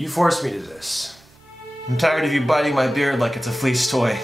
You forced me to this. I'm tired of you biting my beard like it's a fleece toy.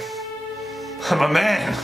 I'm a man.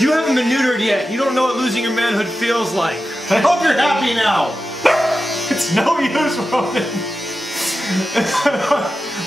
You haven't been neutered yet. You don't know what losing your manhood feels like. I hope you're happy now. It's no use, Ronan.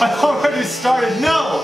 I've already started. No!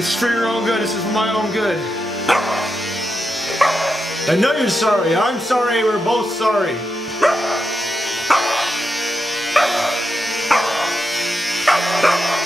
It's for your own good. This is for my own good. I know you're sorry. I'm sorry. We're both sorry.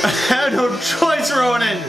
I had no choice, Ronan.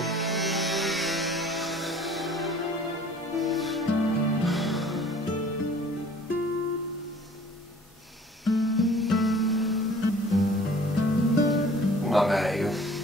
I'm not mad at you.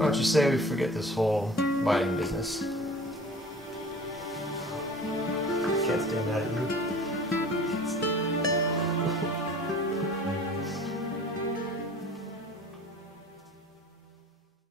Why don't you say we forget this whole biting business? Can't stand mad at you.